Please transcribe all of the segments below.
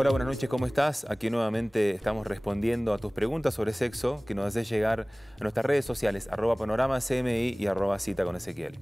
Hola, buenas noches, ¿cómo estás? Aquí nuevamente estamos respondiendo a tus preguntas sobre sexo que nos haces llegar a nuestras redes sociales, arroba panorama y arroba cita con Ezequiel.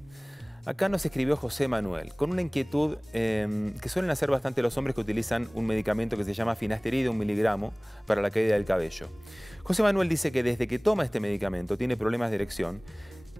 Acá nos escribió José Manuel con una inquietud em, que suelen hacer bastante los hombres que utilizan un medicamento que se llama finasterida, un miligramo, para la caída del cabello. José Manuel dice que desde que toma este medicamento tiene problemas de erección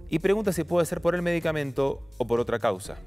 y pregunta si puede ser por el medicamento o por otra causa.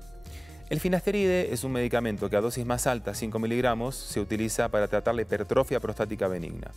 El finasteride es un medicamento que a dosis más alta, 5 miligramos, se utiliza para tratar la hipertrofia prostática benigna.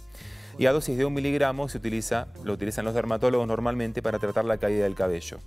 Y a dosis de 1 miligramo se utiliza, lo utilizan los dermatólogos normalmente para tratar la caída del cabello.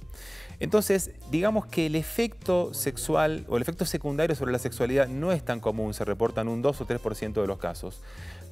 Entonces, digamos que el efecto sexual o el efecto secundario sobre la sexualidad no es tan común, se reportan un 2 o 3% de los casos.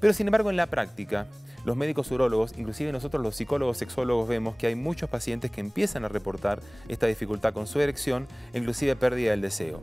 Pero sin embargo, en la práctica, los médicos urólogos, inclusive nosotros los psicólogos sexólogos, vemos que hay muchos pacientes que empiezan a reportar esta dificultad con su erección, inclusive pérdida del deseo.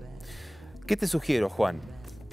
¿Qué te sugiero, Juan?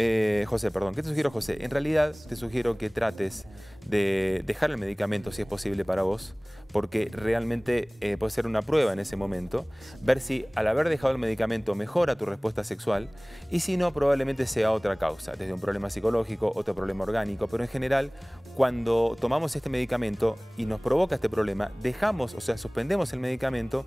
Eh, José, perdón, ¿qué te sugiero, José? En realidad te sugiero que trates de dejar el medicamento si es posible para vos, porque realmente eh, puede ser una prueba en ese momento, ver si al haber dejado el medicamento mejora tu respuesta sexual y si no, probablemente sea otra causa, desde un problema psicológico, otro problema orgánico, pero en general, cuando tomamos este medicamento y nos provoca este problema, dejamos, o sea, suspendemos el medicamento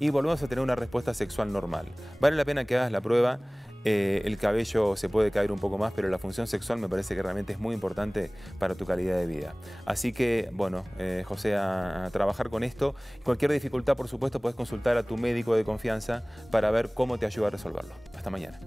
y volvemos a tener una respuesta sexual normal. Vale la pena que hagas la prueba eh, el cabello se puede caer un poco más, pero la función sexual me parece que realmente es muy importante para tu calidad de vida. Así que, bueno, eh, José, a, trabajar con esto. Cualquier dificultad, por supuesto, puedes consultar a tu médico de confianza para ver cómo te ayuda a resolverlo. Hasta mañana.